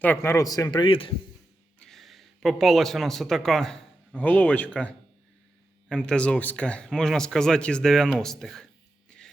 Так, народ, всім привіт. Попалась у нас отака головочка МТЗовська, можна сказати, із 90-х.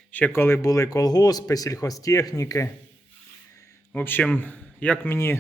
Ще коли були колгоспи, сільхозтехніки. В общем, як мені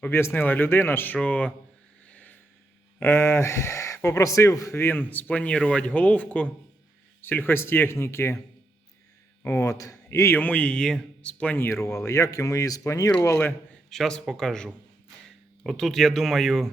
об'яснила людина, що е, попросив він спланувати головку сільхозтехніки. От. І йому її спланірували. Як йому її спланірували, зараз покажу. Отут, я думаю,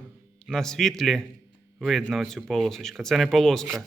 на світлі видно оцю полосочку. Це не полоска,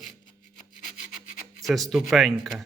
це ступенька.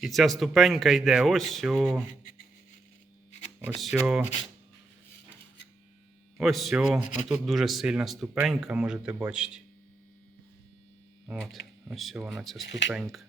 І ця ступенька йде ось сю. Ось сю. Ось сю. Отут дуже сильна ступенька, можете бачити. От, ось вона ця ступенька.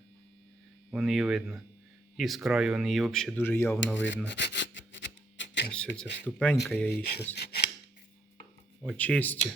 Вон її видно. І з краю вон її взагалі дуже явно видно. Ось ця ступенька, я її зараз очистю.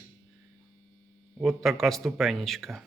От така ступенечка.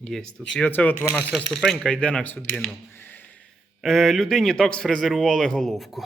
Є тут. І оце от вона вся ступенька йде на всю длину. Е, людині так сфрезерували головку.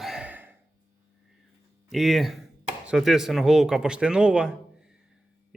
І, соответственно, головка поштинова.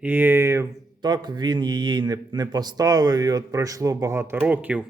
І так він її не, не поставив. І от пройшло багато років.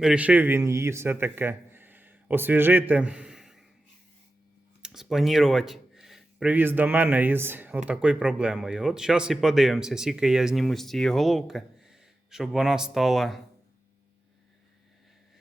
Рішив він її все-таки освіжити, спланувати. Привіз до мене із отакою проблемою. От зараз і подивимося, скільки я зніму з цієї головки, щоб вона стала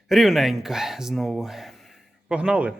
рівненька знову. Погнали.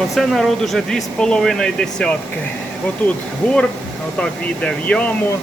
Оце народ уже 2,5 десятки. Отут горб, отак йде в яму,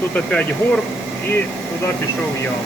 тут опять горб і туди пішов яму.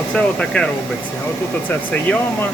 Оце отаке робиться. Отут оце все яма.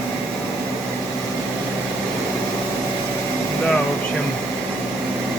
Да, в общем,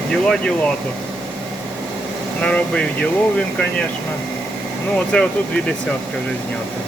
діла діла тут. Наробив діло він, звісно. Ну, оце отут дві десятки вже знято.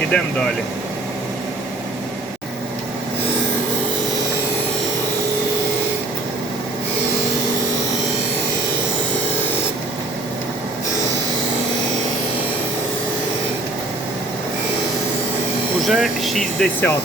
Ідемо далі. Уже 6 десяток.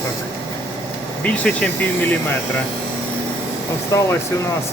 Більше, ніж пів міліметра. Осталась у нас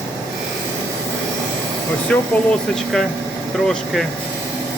ось полосочка трошки.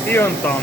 І он там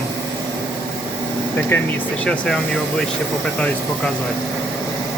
таке місце. Зараз я вам його ближче попитаюсь показати.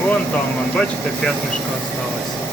Вон там, вон, бачите, п'ятнишко осталось.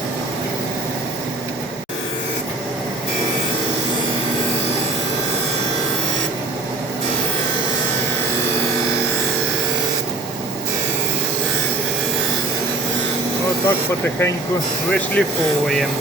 Отак потихеньку вишліфовуємо.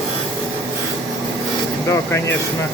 Да, звісно,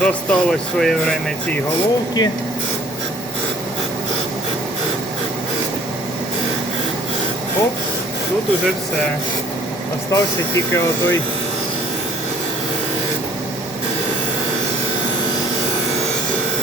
досталось в своє время цій головки. Оп, тут уже все. Остався тільки отой.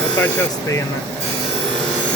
Ота частина.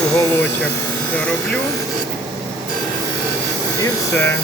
Уголочок дороблю. І все.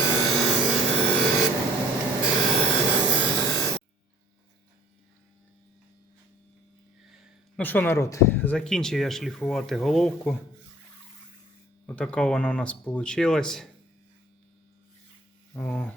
Ну що, народ, закінчив я шліфувати головку. Отака вона у нас вийшла. О.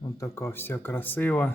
Отака вся красива.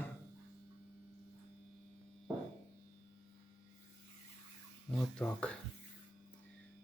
Отак.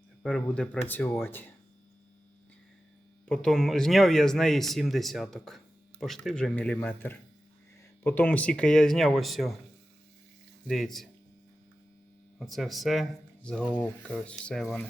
Тепер буде працювати. Потім зняв я з неї 7 десяток. Пошти вже міліметр. Потім усіка я зняв ось. Дивіться. Оце все з головки, ось все воно.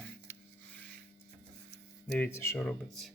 Дивіться, що робиться.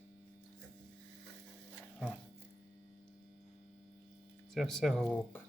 О. Це все головка.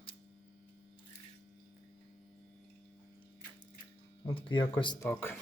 От якось так.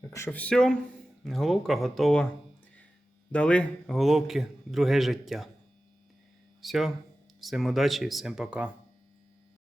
Так що все, головка готова. Дали головки друге життя. Все, всім удачі і всім пока.